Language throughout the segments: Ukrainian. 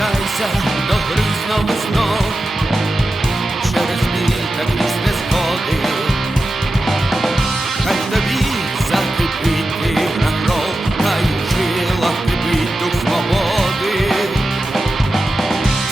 повертайся до гри знову знов, через біль та крізь згоди, хай тобі закипить віра кров, хай у жилах кипить дух свободи,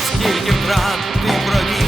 скільки втрат ти провів.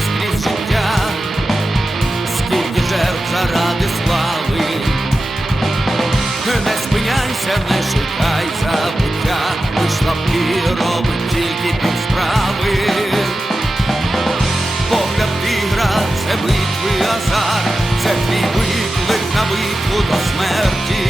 На до смерті.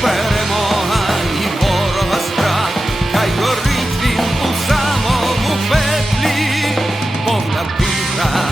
Перемога і ворога страх, хай горить він у самому пеклі, погляд тигра.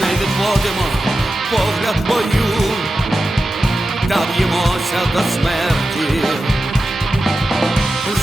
Не відводимо погляд бою, та б'ємося до смерті.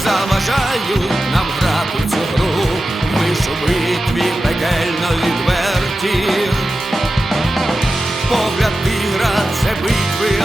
Заважають нам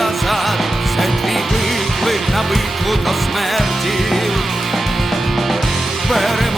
азарт, це твій виклик на битву до смерті. Бере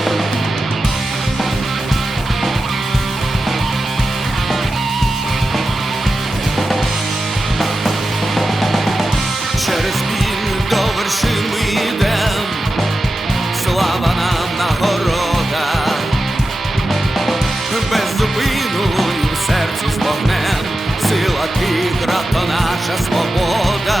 з вогнем, сила тигра то наша свобода,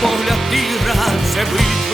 погляд тигра – це бить.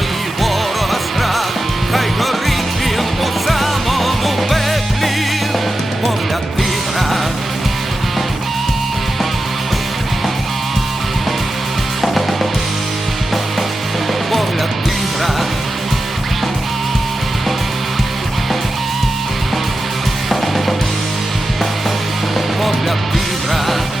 lembrar.